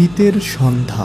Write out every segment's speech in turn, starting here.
শীতের সন্ধ্যা।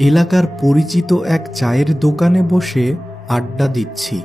এলাকার পরিচিত এক চায়ের দোকানে বসে আড্ডা দিচ্ছি।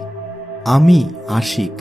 আমি আশিক,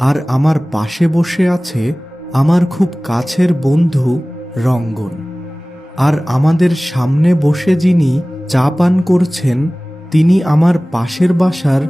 আর আমার পাশে বসে আছে আমার খুব কাছের বন্ধু রঙ্গন। আর আমাদের সামনে বসে যিনি চা পান করছেন, তিনি আমার পাশের বাসার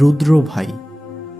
রুদ্র ভাই।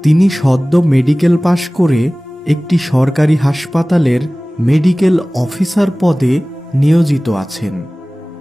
তিনি সদ্য মেডিকেল পাশ করে একটি সরকারি হাসপাতালের মেডিকেল অফিসার পদে নিয়োজিত আছেন।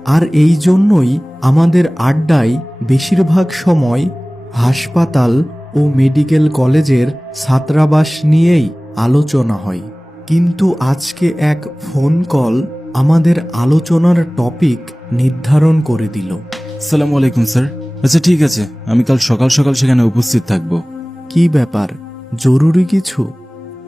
আর এই জন্যই আমাদের আড্ডায় বেশিরভাগ সময় হাসপাতাল ও মেডিকেল কলেজের ছাত্রাবাস নিয়েই আলোচনা হয়। কিন্তু আজকে এক ফোন কল আমাদের আলোচনার টপিক নির্ধারণ করে দিল। সালাম আলাইকুম স্যার। আচ্ছা ঠিক আছে। আমি কাল সকাল সকাল সেখানে উপস্থিত থাকব। কি ব্যাপার? জরুরি কিছু?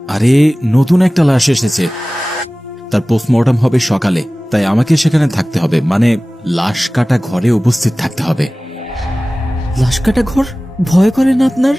আরে নতুন একটা লাশ এসেছে। তার পোস্টমর্টম হবে সকালে তাই আমাকে সেখানে থাকতে হবে মানে লাশ কাটা ঘরে উপস্থিত থাকতে হবে। লাশ কাটা ঘর? ভয় করে না আপনার?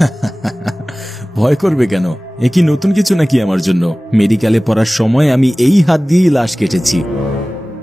ভয় করবে কেন? এ কি নতুন কিছু নাকি আমার জন্য? মেডিকেলে পড়ার সময় আমি এই হাত দিয়েই লাশ কেটেছি।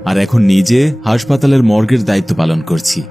আর এখন নিজে হাসপাতালের মর্গের দায়িত্ব পালন করছি।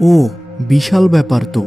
ও বিশাল ব্যাপার তো।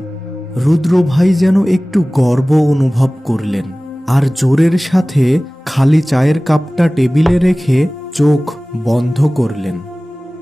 রুদ্র ভাই যেন একটু গর্ব অনুভব করলেন। আর জোরের সাথে খালি চায়ের কাপটা টেবিলে রেখে চোখ বন্ধ করলেন।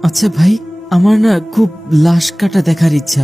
আচ্ছা ভাই আমার না খুব লাশ কাটা দেখার ইচ্ছা।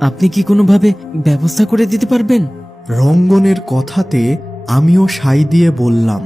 আপনি কি কোনোভাবে ব্যবস্থা করে দিতে পারবেন? রঙ্গনের কথাতে আমিও সাই দিয়ে বললাম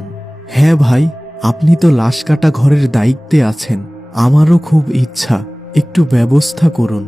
হ্যাঁ ভাই আপনি তো লাশ কাটা ঘরের দায়িত্বে আছেন আমারও খুব ইচ্ছা একটু ব্যবস্থা করুন।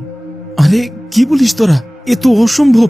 আরে কি বলিস তোরা? এ তো অসম্ভব।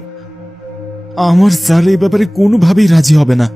আমার স্যার এই ব্যাপারে কোনোভাবেই রাজি হবে না।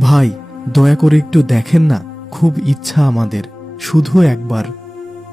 ভাই দয়া করে একটু দেখেন না খুব ইচ্ছা আমাদের শুধু একবার।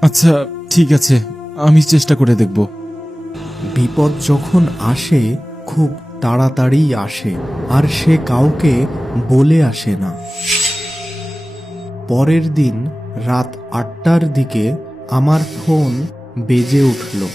আচ্ছা ঠিক আছে আমি চেষ্টা করে দেখব। বিপদ যখন আসে খুব তাড়াতাড়ি আসে আর সে কাউকে বলে আসে না। পরের দিন রাত আটটার দিকে আমার ফোন বেজে উঠল।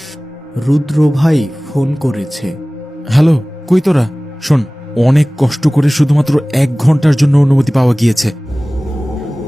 রুদ্র ভাই ফোন করেছে। হ্যালো কই তোরা? শোন, অনেক কষ্ট করে শুধুমাত্র এক ঘণ্টার জন্য অনুমতি পাওয়া গিয়েছে।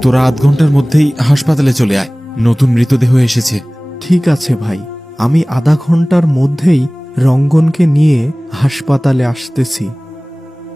তোরা আধ ঘণ্টার মধ্যেই হাসপাতালে চলে আয়। নতুন মৃতদেহ এসেছে। ঠিক আছে ভাই, আমি আধা ঘণ্টার মধ্যেই রঙ্গনকে নিয়ে হাসপাতালে আসতেছি।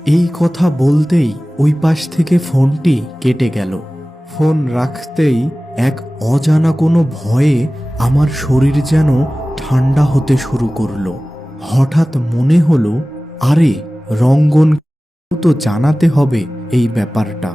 এই কথা বলতেই ওই পাশ থেকে ফোনটি কেটে গেল। ফোন রাখতেই এক অজানা কোনো ভয়ে আমার শরীর যেন ঠান্ডা হতে শুরু করল। হঠাৎ মনে হলো, আরে রঙ্গন তো জানাতে হবে এই ব্যাপারটা।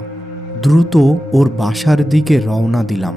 দ্রুত ওর বাসার দিকে রওনা দিলাম।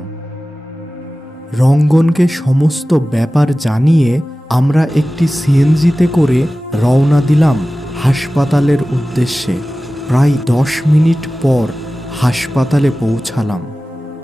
রঙ্গনকে সমস্ত ব্যাপার জানিয়ে আমরা একটি সিএনজিতে করে রওনা দিলাম হাসপাতালের উদ্দেশ্যে। প্রায় দশ মিনিট পর হাসপাতালে পৌঁছালাম।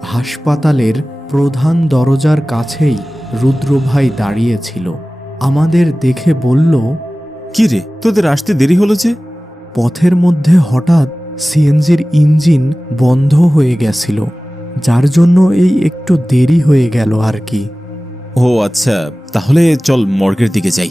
হাসপাতালের প্রধান দরজার কাছেই রুদ্রভাই দাঁড়িয়েছিল আমাদের দেখে বলল কি রে তোদের আসতে দেরি হলো যে? পথের মধ্যে হঠাৎ সিএনজির ইঞ্জিন বন্ধ হয়ে গেছিল যার জন্য এই একটু দেরি হয়ে গেল আর কি। ও আচ্ছা তাহলে চল মর্গের দিকে যাই।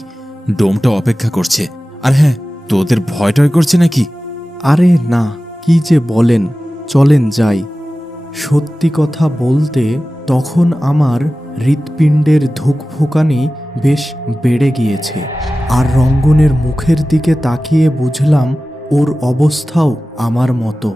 ডোমটা অপেক্ষা করছে। আর হ্যাঁ তোদের ভয় টয় করছে নাকি? আরে না কি যে বলেন চলেন যাই। সত্যি কথা বলতে তখন আমার হৃৎপিণ্ডের ধুকফোকানি বেশ বেড়ে গিয়েছে। আর রঙ্গনের মুখের দিকে তাকিয়ে বুঝলাম ওর অবস্থাও আমার মতো।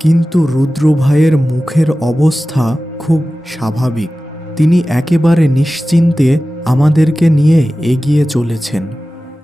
কিন্তু রুদ্র ভাইয়ের মুখের অবস্থা খুব স্বাভাবিক। তিনি একেবারে নিশ্চিন্তে আমাদেরকে নিয়ে এগিয়ে চলেছেন।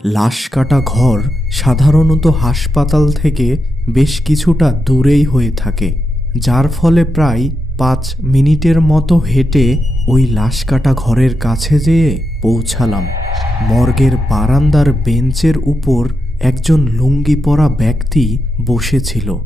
লাশ কাটা ঘর সাধারণত হাসপাতাল থেকে বেশ কিছুটা দূরেই হয়ে থাকে, যার ফলে প্রায় পাঁচ মিনিটের মতো হেঁটে ওই লাশ কাটা ঘরের কাছে যেয়ে পৌঁছালাম। মর্গের বারান্দার বেঞ্চের উপর একজন লুঙ্গি পরা ব্যক্তি বসেছিল।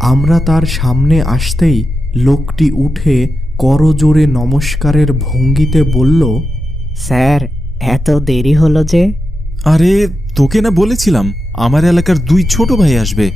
আমরা তার সামনে আসতেই লোকটি উঠে করজোরে নমস্কারের ভঙ্গিতে বলল স্যার এত দেরি হলো যে? আরে তোকে না বলেছিলাম আমার এলাকার দুই ছোট ভাই আসবে।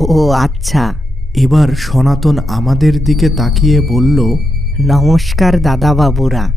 ও আচ্ছা। এবার সনাতন আমাদের দিকে তাকিয়ে বলল নমস্কার দাদা বাবুরা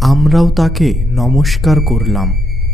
আমরাও তাকে নমস্কার করলাম।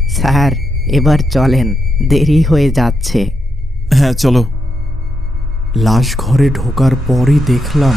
স্যার এবার চলেন দেরি হয়ে যাচ্ছে। হ্যাঁ চলো। লাশ ঘরে ঢোকার পরই দেখলাম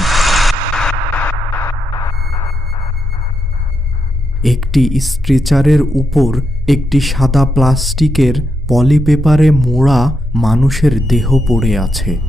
একটি স্ট্রেচারের উপর একটি সাদা প্লাস্টিকের পলিপেপারে মোড়া মানুষের দেহ পড়ে আছে।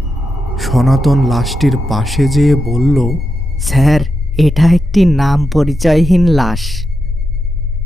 সনাতন লাশটির পাশে যেয়ে বলল স্যার এটা একটি নাম পরিচয়হীন লাশ।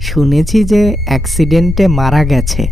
শুনেছি যে অ্যাক্সিডেন্টে মারা গেছে।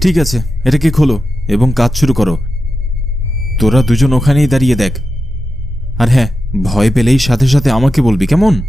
ঠিক আছে এটাকে খোলো এবং কাজ শুরু করো। তোরা দুজন ওখানেই দাঁড়িয়ে দেখ। আর হ্যাঁ ভয় পেলেই সাথে সাথে আমাকে বলবি কেমন?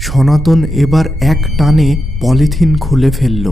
সনাতন এবার এক টানে পলিথিন খুলে ফেলল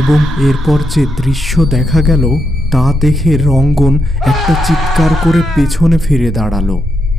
এবং এরপর যে দৃশ্য দেখা গেল তা দেখে রঙ্গন একটা চিৎকার করে পেছনে ফিরে দাঁড়াল।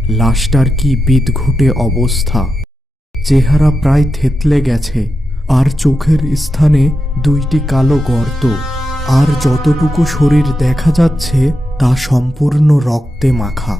লাশটার কি বিদঘুটে অবস্থা? চেহারা প্রায় থেতলে গেছে, আর চোখের স্থানে দুইটি কালো গর্ত। আর যতটুকু শরীর দেখা যাচ্ছে, তা সম্পূর্ণ রক্তে মাখা।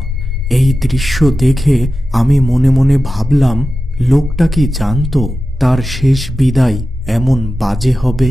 এই দৃশ্য দেখে আমি মনে মনে ভাবলাম, লোকটা কি জানতো তার শেষ বিদায় এমন বাজে হবে?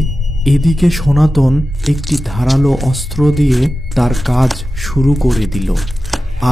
এদিকে সনাতন একটি ধারালো অস্ত্র দিয়ে তার কাজ শুরু করে দিল।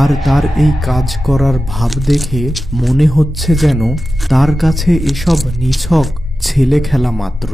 আর তার এই কাজ করার ভাব দেখে মনে হচ্ছে যেন তার কাছে এসব নিছক ছেলে খেলা মাত্র।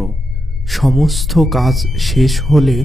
সমস্ত কাজ শেষ হলে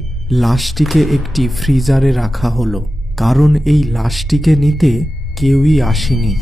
লাশটিকে একটি ফ্রিজারে রাখা হলো, কারণ এই লাশটিকে নিতে কেউই আসেনি।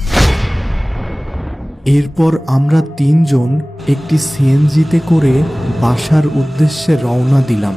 এরপর আমরা তিনজন একটি সিএনজিতে করে বাসার উদ্দেশ্যে রওনা দিলাম।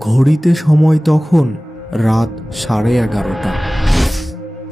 ঘড়িতে সময় তখন রাত সাড়ে এগারোটা।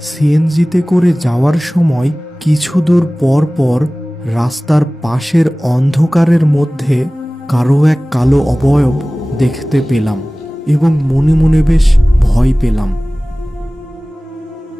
সিএনজিতে করে যাওয়ার সময় কিছু দূর পর পর রাস্তার পাশের অন্ধকারের মধ্যে কারও এক কালো অবয়ব দেখতে পেলাম এবং মনে মনে বেশ ভয় পেলাম।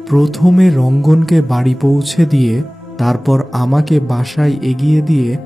প্রথমে রঙ্গনকে বাড়ি পৌঁছে দিয়ে তারপর আমাকে বাসায় এগিয়ে দিয়ে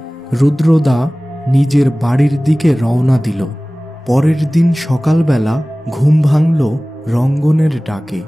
রুদ্রদা নিজের বাড়ির দিকে রওনা দিল। পরের দিন সকালবেলা ঘুম ভাঙল রঙ্গনের ডাকে।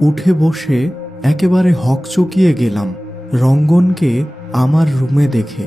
উঠে বসে একেবারে হকচকিয়ে গেলাম। রঙ্গনকে আমার রুমে দেখে।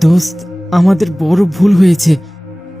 দোস্ত আমাদের বড় ভুল হয়েছে।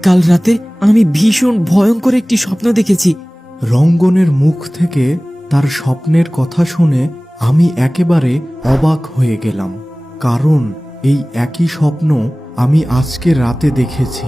কাল রাতে আমি ভীষণ ভয়ঙ্কর একটি স্বপ্ন দেখেছি। রঙ্গনের মুখ থেকে তার স্বপ্নের কথা শুনে আমি একেবারে অবাক হয়ে গেলাম কারণ এই একই স্বপ্ন আমি আজকে রাতে দেখেছি।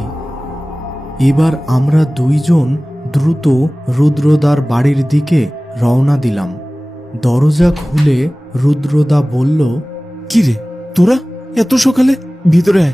এবার আমরা দুইজন দ্রুত রুদ্রদার বাড়ির দিকে রওনা দিলাম। দরজা খুলে রুদ্রদা বলল কি রে তোরা? এত সকালে? ভিতরে আয়।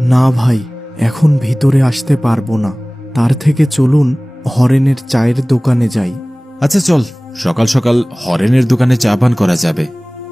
না ভাই এখন ভিতরে আসতে পারব না। তার থেকে চলুন হরেনের চায়ের দোকানে যাই। আচ্ছা চল। সকাল সকাল হরেনের দোকানে চা পান করা যাবে।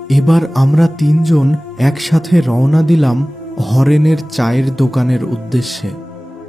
এবার আমরা তিনজন একসাথে রওনা দিলাম হরেনের চায়ের দোকানের উদ্দেশ্যে।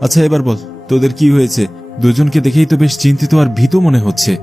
আচ্ছা এবার বল তোদের কি হয়েছে? দুজনকে দেখেই তো বেশ চিন্তিত আর ভীত মনে হচ্ছে।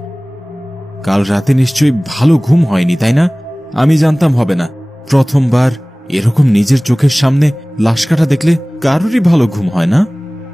কাল রাতে নিশ্চয়ই ভালো ঘুম হয়নি তাই না? আমি জানতাম হবে না। প্রথমবার এরকম নিজের চোখের সামনে লাশ কাটা দেখলে কারোরই ভালো ঘুম হয় না?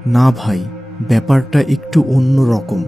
না ভাই ব্যাপারটা একটু অন্য রকম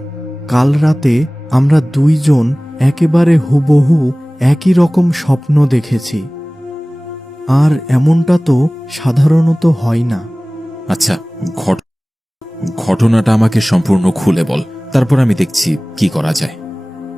কাল রাতে আমরা দুইজন একেবারে হুবহু একই রকম স্বপ্ন দেখেছি। আর এমনটা তো সাধারণত হয় না। আচ্ছা ঘট ঘটনাটা আমাকে সম্পূর্ণ খুলে বল। তারপর আমি দেখছি কি করা যায়।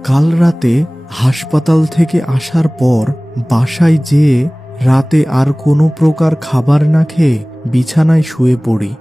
কাল রাতে হাসপাতাল থেকে আসার পর বাসায় যেয়ে রাতে আর কোনো প্রকার খাবার না খেয়ে বিছানায় শুয়ে পড়ি।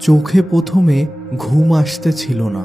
চোখে প্রথমে ঘুম আসতে ছিল না।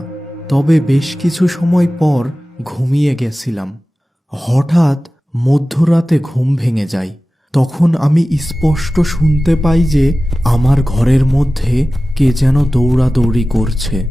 তবে বেশ কিছু সময় পর ঘুমিয়ে গেছিলাম। হঠাৎ মধ্যরাতে ঘুম ভেঙে যায়। তখন আমি স্পষ্ট শুনতে পাই যে আমার ঘরের মধ্যে কে যেন দৌড়াদৌড়ি করছে।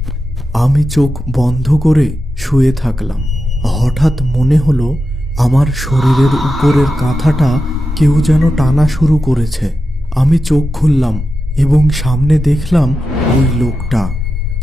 আমি চোখ বন্ধ করে শুয়ে থাকলাম। হঠাৎ মনে হলো আমার শরীরের উপরের কাঁথাটা কেউ যেন টানা শুরু করেছে। আমি চোখ খুললাম এবং সামনে দেখলাম ওই লোকটা,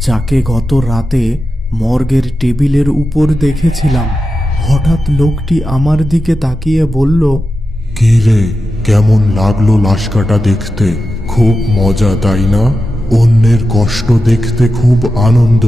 যাকে গত রাতে মর্গের টেবিলের উপর দেখেছিলাম। হঠাৎ লোকটি আমার দিকে তাকিয়ে বলল, কি রে, কেমন লাগল লাশ কাটা দেখতে? খুব মজা, তাই না? অন্যের কষ্ট দেখতে খুব আনন্দ।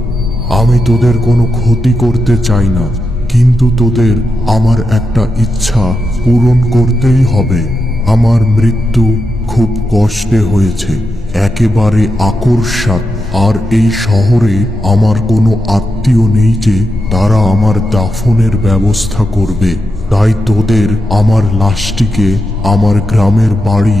আমি তোদের কোনো ক্ষতি করতে চাই না, কিন্তু তোদের আমার একটা ইচ্ছা পূরণ করতেই হবে। আমার মৃত্যু খুব কষ্টে হয়েছে, একেবারে আকর্ষাত। আর এই শহরে আমার কোনো আত্মীয় নেই যে তারা আমার দাফনের ব্যবস্থা করবে। তাই তোদের আমার লাশটিকে আমার গ্রামের বাড়ি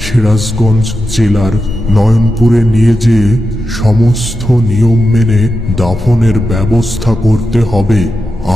সিরাজগঞ্জ জেলার নয়নপুরে নিয়ে যেয়ে সমস্ত নিয়ম মেনে দাফনের ব্যবস্থা করতে হবে।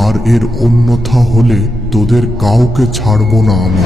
আর এর অন্যথা হলে তোদের কাউকে ছাড়বো না আমি।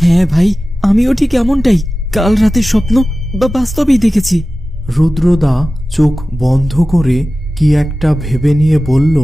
হ্যাঁ ভাই, আমিও ঠিক এমনটাই। কাল রাতের স্বপ্ন বা বাস্তবেই দেখেছি। রুদ্রদা চোখ বন্ধ করে কি একটা ভেবে নিয়ে বলল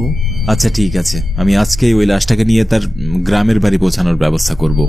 আচ্ছা ঠিক আছে। আমি আজকেই ওই লাশটাকে নিয়ে তার গ্রামের বাড়ি পৌঁছানোর ব্যবস্থা করব।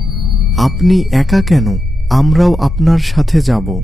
আপনি একা কেন? আমরাও আপনার সাথে যাব।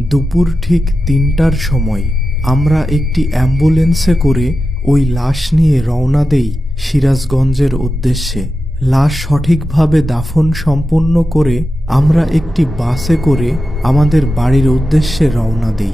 দুপুর ঠিক তিনটার সময় আমরা একটি অ্যাম্বুলেন্সে করে ওই লাশ নিয়ে রওনা দেই সিরাজগঞ্জের উদ্দেশ্যে। লাশ সঠিকভাবে দাফন সম্পন্ন করে আমরা একটি বাসে করে আমাদের বাড়ির উদ্দেশ্যে রওনা দিই।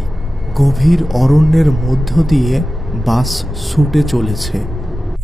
গভীর অরণ্যের মধ্য দিয়ে বাস ছুটে চলেছে।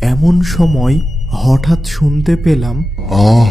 এমন সময় হঠাৎ শুনতে পেলাম আহ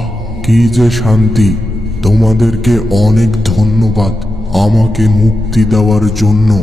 কি যে শান্তি! তোমাদেরকে অনেক ধন্যবাদ আমাকে মুক্তি দেওয়ার জন্য।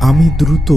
আমি দ্রুত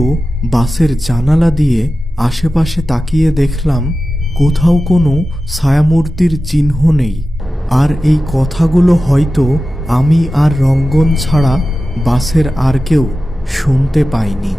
বাসের জানালা দিয়ে আশেপাশে তাকিয়ে দেখলাম কোথাও কোনো ছায়ামূর্তির চিহ্ন নেই। আর এই কথাগুলো হয়তো আমি আর রঙ্গন ছাড়া বাসের আর কেউ শুনতে পাইনি।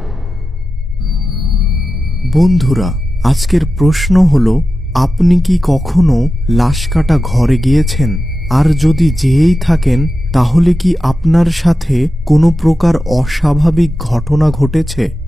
বন্ধুরা, আজকের প্রশ্ন হলো, আপনি কি কখনো লাশ কাটা ঘরে গিয়েছেন? আর যদি যেয়েই থাকেন, তাহলে কি আপনার সাথে কোনো প্রকার অস্বাভাবিক ঘটনা ঘটেছে?